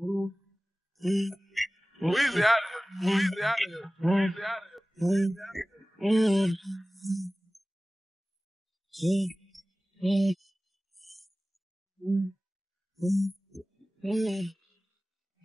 Wheezy out of here. Wheezy out of here. Wheezy out of here.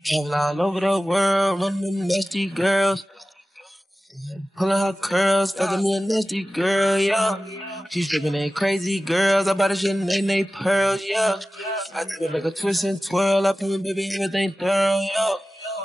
Travel all over the world, running nasty girls. Pulling her curls, fucking me a nasty girl, yeah. She's dripping that crazy girls, I bought a shit and they pearls, yeah. I do it like a twist and twirl, I me baby everything thorough, yeah.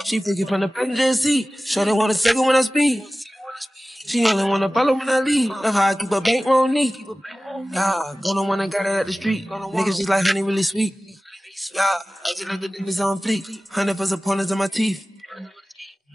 She freaking from the passenger seat, they want a second when I speak. She only wanna follow when I leave, Love how I keep a bankroll neat. Yeah, gonna wanna got it at the street, niggas just like honey really sweet. Yeah, I just like the niggas on fleek, hundred for supporters on my teeth.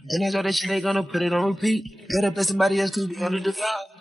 Then I saw that shit, they gonna put it on repeat. Better play somebody else to be under the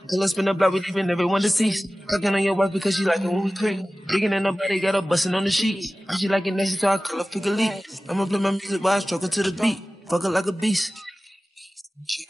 Till I spin the block we even everyone deceased. Cooking on your wife because she like when we creep. Digging in the body, got her busting on the sheets. She like it next to I call her figure leap. I'ma play my music while I struggle to the beat. Fuck her like a beast.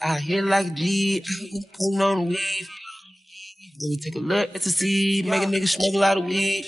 I hear like G, pulling on the weed. Then we take a look at the seed, make a nigga smoke a lot of weed.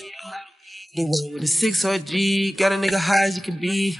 They went with a six or a G, got a nigga high as you can be.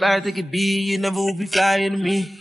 As they can be, you never will be flying to me.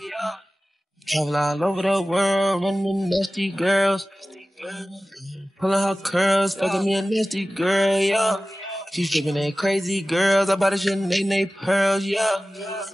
Travel all over the world, running nasty girls. Pulling her curls, fucking me a nasty girl, yeah. She's dripping that crazy girls, I bought a shit they they pearls, yeah.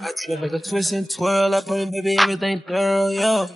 I trip like a twist and twirl, I put baby everything thorough, yeah.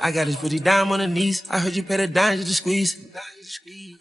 I got this pretty dime on the knees, I heard you pay the dime just to squeeze.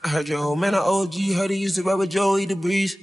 I heard your old man a OG, heard he used to ride with Joey the Breeze.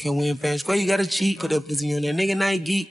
Can't win fan square, you gotta cheat, put that pussy on that nigga night geek.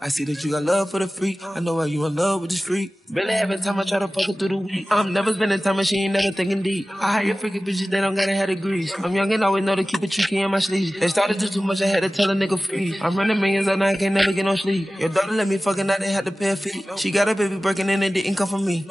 I see that you got love for the freak. I know why you in love with this freak. Really every time I try to fuck her through the week. I'm never spending time and she ain't never thinking deep. I hire freaking bitches, they don't gotta have degrees. I'm young and always know to keep it tricky in my sleeves. They started to too much, I had to tell a nigga freeze. I'm running millions all night, can't never get no sleep. Your daughter let me fucking out, they had to pay a fee. She got a baby breaking in, it didn't come from me.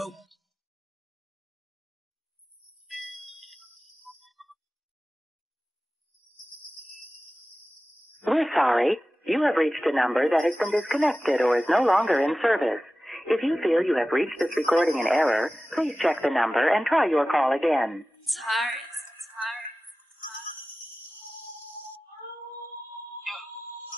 We're sorry. You have reached a number that has been disconnected or is no longer in service. If you feel you have reached this recording in error, please check the number and try your call again. It's hard. It's hard.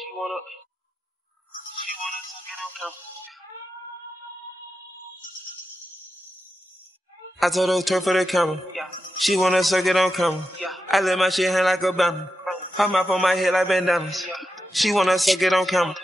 She wanna, she wanna suck it on camera. I told her turn for the camera. She wanna suck it on camera. I let my shit hang like a banner. Her mouth on my head like bandanas. She wanna suck it on camera.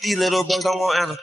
These little boys don't want Anna.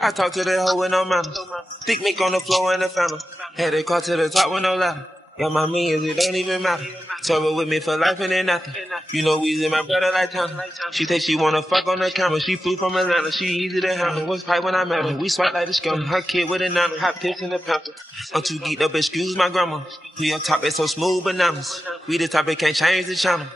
I talk to that hoe with no manners. Thick Mick on the floor in the phantom. Had it caught to the top with no ladder. Yeah, my millions, it don't even matter. Trouble with me for life and then nothing. You know Wheezy, my brother like Tana. She say she wanna fuck on the camera. She flew from Atlanta. She easy to handle. Was pipe when I met her. We swipe like the scum. Her kid with a nana. Hot piss in the panther. I'm too geeked up, excuse my grandma. Put your top, it's so smooth bananas. We the topic can't change the channel.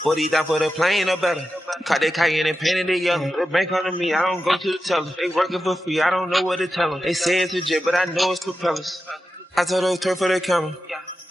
40 down for the plane or better. Caught that cayenne and painted it yellow. The bank under me, I don't go to the teller. They working for free, I don't know what to tell them. They say it's legit, but I know it's propellers. I told her turn for the camera.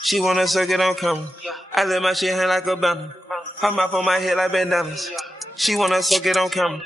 She wanna suck it on camera. I let my shit hang like a banner. Her mouth on my head like bandanas. She wanna suck it on camera.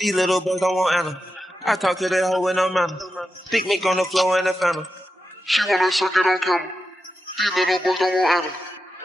These little boys don't want Anna. I talk to that hoe with no manners. Thick Mick on the floor in the phantom. She wanna suck it on camera. These little boys don't want Anna.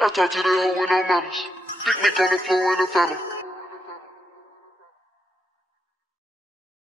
I talk to that hoe with no manners. Thick Mick on the floor in the phantom.